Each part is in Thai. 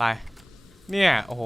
ไป เนี่ย โอ้โห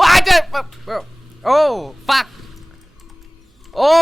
ว้าเจ็บโอ้ ฟัก โอ้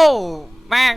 แม่ง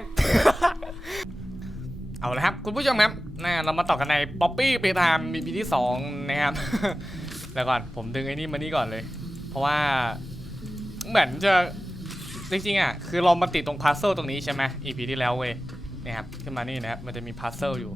เอาละครับ คุณผู้ชมครับนะเรามาต่อกันในป๊อปปี้ไปตามมีพีที่สองนะครับ แล้วก่อน ผมดึงไอ้นี่มานี่ก่อนเลย เพราะว่า เหมือนจะ จริงๆอะ คือเรามาติดตรงพัซเซลตรงนี้ใช่ไหม EP ที่แล้วเว้ยนะครับ ขึ้นมานี่นะครับ มันจะมีพัซเซลอยู่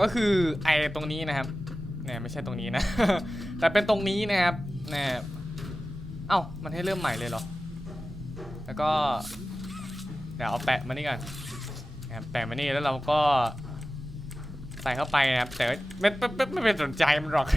ก็คือไอตรงนี้นะครับ เนี่ยไม่ใช่ตรงนี้นะ แต่เป็นตรงนี้นะครับเนี่ยเอ้ามันให้เริ่มใหม่เลยเหรอ แล้วก็เดี๋ยวเอาแปะมานี่ก่อนนะครับแปะมานี่แล้วเราก็ใส่เข้าไปนะครับ แต่ไม่ไม่ไม่ไม่เป็นสนใจมันหรอก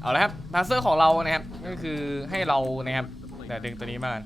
เอาละครับพาสเซอร์ของเรานะครับ ก็คือให้เรานะครับเดี๋ยวดึงตัวนี้มาก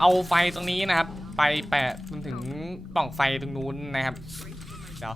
เอาไฟตรงนี้นะครับ ไปแปะจนถึงปล่องไฟตรงนู้นนะครับ เดี๋ยว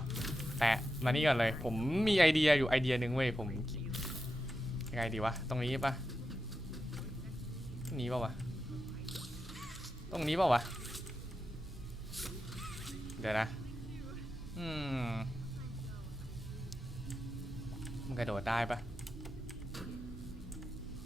แปะมานี่ก่อนเลย ผมมีไอเดียอยู่ไอเดียหนึ่งเว้ยผมยังไงดีวะตรงนี้ปะนี้ปะวะตรงนี้ปะวะเดี๋ยวนะอืมมันกระโดดได้ปะ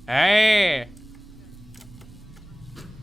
เฮ้ย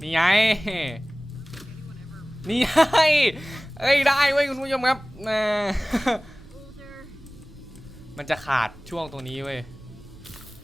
นี่ไงนี่ไงเอ้ยได้เว้ยคุณผู้ชมครับนะ มันจะขาดช่วงตรงนี้เว้ย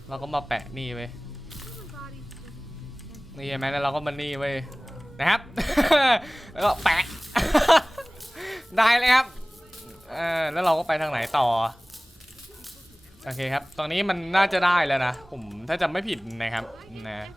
เราก็มาแปะนี่เว้ยนี่ใช่ไหมแล้วเราก็มานี่เว้ยนะครับ แล้วก็แปะ ได้เลยครับเออแล้วเราก็ไปทางไหนต่อโอเคครับตรงนี้มันน่าจะได้แล้วนะ ผมถ้าจำไม่ผิดนะครับนะ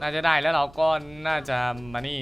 น่าจะได้แล้วเราก็น่าจะมานี่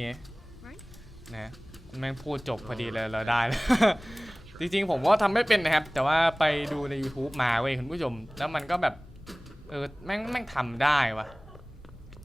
นะแม่งพูดจบพอดีเลยเราได้แล้ว จริงๆ ผมก็ทำไม่เป็นนะครับ แต่ว่าไปดูใน YouTube มาเว้ยคุณผู้ชม แล้วมันก็แบบ เออแม่งแม่งทำได้วะ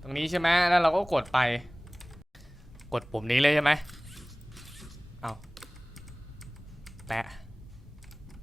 ตรงนี้ใช่ไหมแล้วเราก็กดไป กดปุ่มนี้เลยใช่ไหมเอาแปะ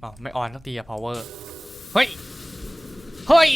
อ๋อไม่ออนต้องตีอะ power เฮ้ย เฮ้ย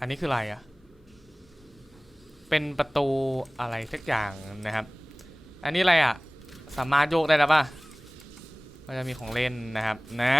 อันนี้คืออะไรอะเป็นประตูอะไรสักอย่างนะครับ อันนี้อะไรอะ สามารถโยกได้แล้วป่ะก็จะมีของเล่นนะครับนะ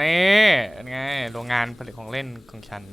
นี่ไงโรงงานผลิตของเล่นของฉัน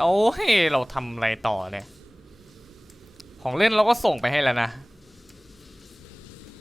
โอ้ให้ยเราทำอะไรต่อเนี่ยของเล่นเราก็ส่งไปให้แล้วนะ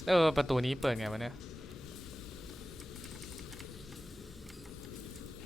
เออประตูนี้เปิดไงวะเนี่ย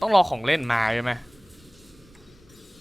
ต้องรอของเล่นมาใช่ไหม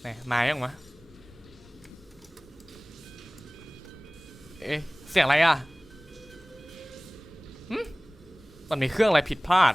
ไหนมายังวะ เอ๊ะเสียงอะไรอะมันมีเครื่องอะไรผิดพลาด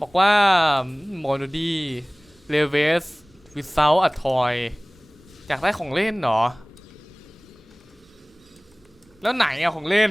บอกว่าโมโนดีเลเวสวิซาวอะทอยอยากได้ของเล่นเหรอ แล้วไหนอะของเล่น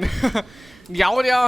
เดี๋ยวเดียว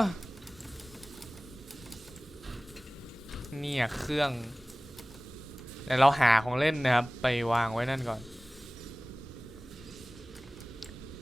เนี่ยเครื่องเดี๋ยวเราหาของเล่นนะครับ ไปวางไว้นั่นก่อน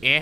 เอ๊ะ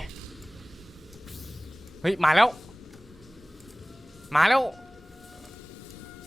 เฮ้ย มาแล้ว มาแล้ว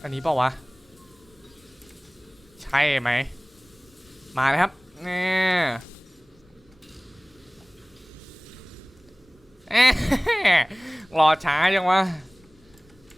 อันนี้เปล่าวะ ใช่ไหม มาเลยครับแน่แอะรอช้าจังวะ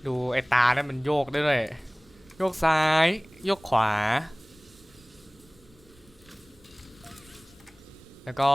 ดูไอ้ตาเนี่ยมันโยกได้ด้วยโยกซ้าย โยกขวา แล้วก็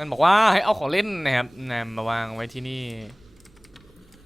นั่นบอกว่าให้เอาของเล่นนะครับนะมาวางไว้ที่นี่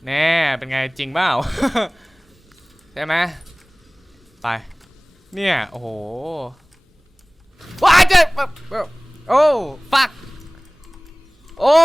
แน่ เป็นไงจริงเปล่าใช่ไหมไป เนี่ย โอ้โห ว้าเจ็บโอ้ ฟัก โอ้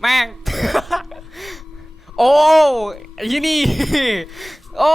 แม่ง โอ้ไอ้ที่นี่ โอ้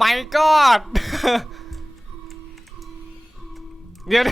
my god เดี๋ยว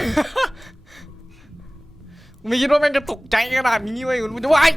ไม่คิดว่าแม่งจะตกใจขนาดนี้เว้ยคุณผู้ชมว้าย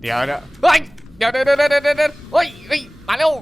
เดี๋ยวเดี๋ยวเฮ้ยเดี๋ยวเดี๋ยวเดี๋ยวเดี๋ยวเดี๋ยวเดี๋ยวเฮ้ยเฮ้ยมาเร็ว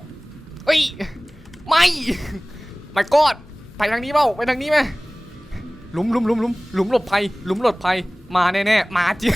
เฮ้ยไม่ my god ไปทางนี้เปล่าไปทางนี้ไหมหลุมหลุมหลุมหลุมหลุมหลบภัยหลุมหลบภัยมาแน่ๆมาจริง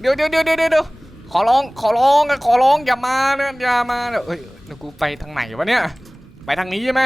เดี๋ยวเดี๋ยวเดี๋ยวเดี๋ยวเดี๋ยวขอร้องขอร้องขอร้องอย่ามาเนะอย่ามาเดี๋ยวเฮ้ยเดี๋ยวกูไปทางไหนวะเนี่ยไปทางนี้ใช่ไหม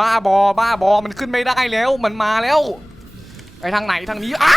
บ้าบอบ้าบอมันขึ้นไม่ได้แล้วมันมาแล้วไปทางไหนทางนี้อะ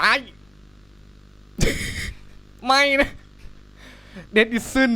ตาย ไม่นะเดดดิซึน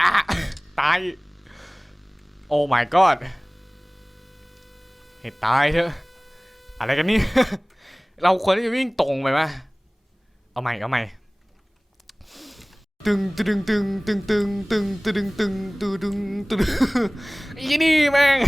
อะตาย โอ้ my god ให้ตายเถอะ อะไรกันนี่ เราควรที่จะวิ่งตรงไปปะเอาใหม่เอาใหม่ ตึงตึงตึงตึงตึงตึงตึงตึงตึงตึงตึงไอ้นี่แม่ง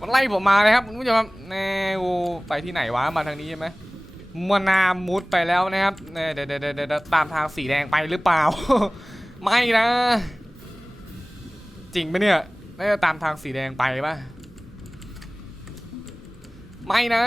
มันไล่ผมมาเลยครับคุณผู้ชมครับแน่โอไปที่ไหนวะมาทางนี้ใช่ไหมมวนามุดไปแล้วนะครับแน่เดี๋ยวเดี๋ยวเดี๋ยวเดี๋ยวตามทางสีแดงไปหรือเปล่า ไม่นะ จริงปะเนี่ยน่าจะตามทางสีแดงไปปะไม่นะ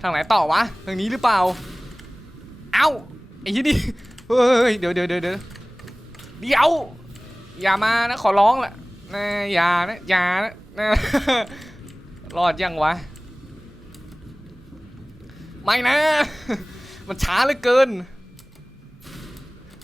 ทางไหนต่อวะทางนี้หรือเปล่า เอ้าไอ้ยี่นี่ เฮ้ยเดี๋ยวเดี๋ยวเดี๋ยวเดี๋ยวเดี๋ยวอย่ามานะขอร้องละนะอย่านะอย่านะนะรอดยังวะ ไม่นะ มันช้าเหลือเกิน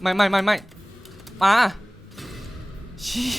ไม่ไม่ไม่ไม่มาชี้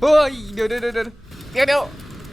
เฮ้ยเดี๋ยวเดี๋ยวเดี๋ยวเดี๋ยวเดี๋ยวเดี๋ยว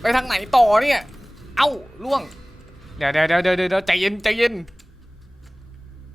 ไปทางไหนต่อเนี่ย เอ้าล่วง เดี๋ยวเดี๋ยวเดี๋ยวเดี๋ยวเดี๋ยวใจเย็นใจเย็น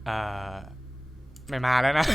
เอ่อไม่มาแล้วนะ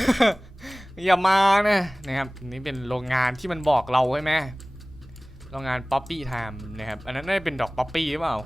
อย่ามานะนะครับนี่เป็นโรงงานที่มันบอกเราใช่ไหมโรงงานป๊อปปี้ไทม์นะครับอันนั้นน่าจะเป็นดอกป๊อปปี้หรือเปล่า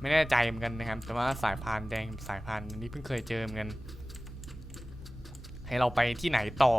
ไม่แน่ใจเหมือนกันนะครับ แต่ว่าสายพานแดงกับสายพานอันนี้เพิ่งเคยเจอเหมือนกัน ให้เราไปที่ไหนต่อ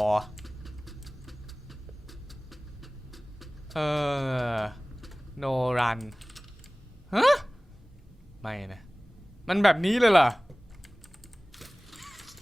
เออ no run ฮะ ไม่นะ มันแบบนี้เลยเหรอ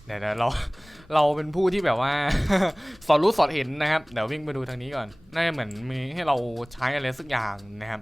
เดี๋ยวเราเราเป็นผู้ที่แบบว่า สอนรู้สอนเห็นนะครับ เดี๋ยววิ่งไปดูทางนี้ก่อน น่าจะเหมือนมีให้เราใช้อะไรสักอย่างนะครับ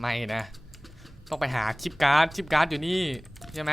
ไม่นะ ต้องไปหาชิปการ์ดชิปการ์ดอยู่นี่ใช่ไหม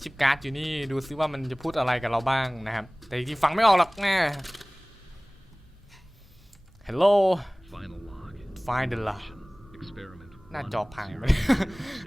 ชิปการ์ดอยู่นี่ดูซิว่ามันจะพูดอะไรกับเราบ้างนะครับ แต่จริงฟังไม่ออกหรอกแน่ Hello Final log. Find the log. Experiment. หน้า one จอพัง zero ไป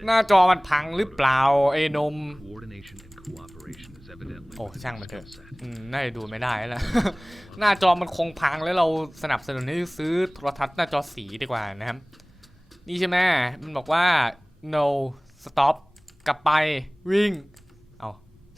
หน้าจอมันพังหรือเปล่าไอ้นม Coordination and cooperation is evidently โอ้ within ช่าง your มันเถอะ skill set. อืมน่าจะดูไม่ได้แล้วหน้าจอมันคงพังแล้วเราสนับสนุนให้ซื้อโทรทัศน์หน้าจอสีดีกว่านะครับ นี่ใช่ไหมมันบอกว่า no stop กลับไปวิ่ง เอา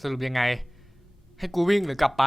สรุปยังไง ให้กูวิ่งหรือกลับไป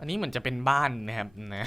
อันนี้เหมือนจะเป็นบ้านนะครับนะ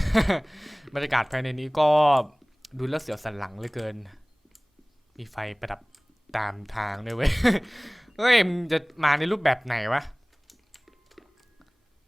บรรยากาศภายในนี้ก็ ดูแล้วเสียวสันหลังเลือเกิน มีไฟประดับตามทางด้วยเว้ย เฮ้ยมันจะมาในรูปแบบไหนวะ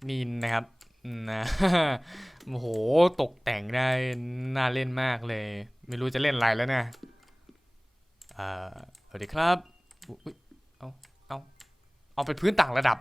นีนนะครับนะโอ้โห ตกแต่งได้ น่าเล่นมากเลย ไม่รู้จะเล่นอะไรแล้วนะเอ่อสวัสดีครับ เอา เอา เอาเป็นพื้นต่างระดับ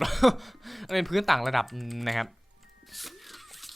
เอาเป็นพื้นต่างระดับนะครับ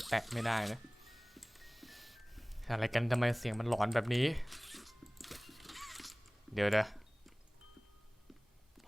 แตะไม่ได้นะ อะไรกันทำไมเสียงมันหลอนแบบนี้ เดี๋ยวเด้อ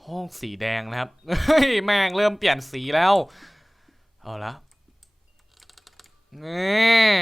ห้องสีแดงนะครับ เฮ้ย แม่งเริ่มเปลี่ยนสีแล้ว เอาละนี่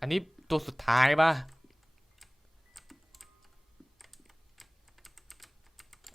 อันนี้ตัวสุดท้ายป่ะ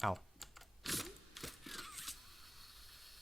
เอา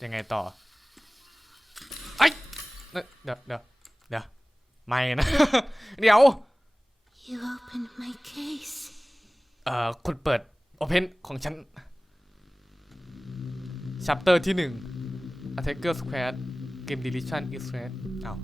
ยังไงต่อ ไอ้เดี๋ยวเดี๋ยวเดี๋ยว ไม่นะ เดี๋ยว You opened my case. เอ่อคุณเปิด Open ของฉัน Chapter ที่หนึ่ง Attacker Squad Game Deletion is red อ้าว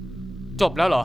จบแล้วเหรอ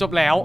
จบแล้ว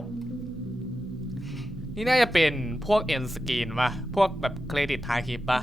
นี่น่าจะเป็นพวก end screen ป่ะพวกแบบเครดิตท้ายคลิปป่ะ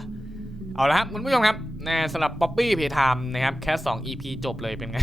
เอาละครับ คุณผู้ชมครับ นะสำหรับ Poppy Playtime นะครับแค่ 2 EP จบเลยเป็นไง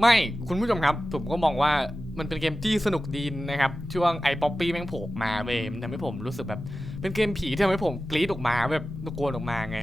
ไม่คุณผู้ชมครับ ผมก็มองว่ามันเป็นเกมที่สนุกดีนะครับ ช่วงไอ้ป๊อปปี้แม่งโผล่มาเวยมันทำให้ผมรู้สึกแบบ เป็นเกมผีที่ทำให้ผมกรี๊ดออกมาแบบตะโกนออกมาไง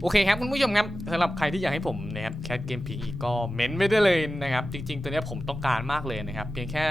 โอเคครับคุณผู้ชมครับสำหรับใครที่อยากให้ผมนะครับแคสเกมผีอีกก็เม้นไม่ได้เลยนะครับ จริง ๆ ตัวเนี้ยผมต้องการมากเลยนะครับ เพียงแค่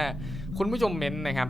คุณผู้ชมเม้นนะครับ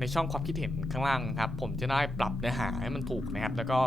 ในช่องความคิดเห็นข้างล่างครับ ผมจะได้ปรับเนื้อหาให้มันถูกนะครับ แล้วก็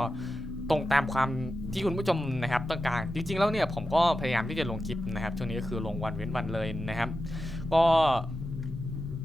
ตรงตามความที่คุณผู้ชมนะครับต้องการจริงๆแล้วเนี่ยผมก็พยายามที่จะลงคลิปนะครับช่วงนี้ก็คือลงวันเว้นวันเลยนะครับ ก็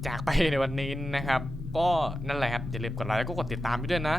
จากไปในวันนี้นะครับ ก็นั่นแหละครับอย่าลืมกดไลค์แล้วก็กดติดตามไปด้วยนะ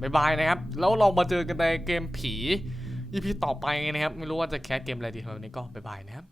บายบายนะครับ แล้วเรามาเจอกันในเกมผี EP ต่อไปนะครับ ไม่รู้ว่าจะแคสเกมอะไรดีสำหรับวันนี้ก็บายบายนะครับ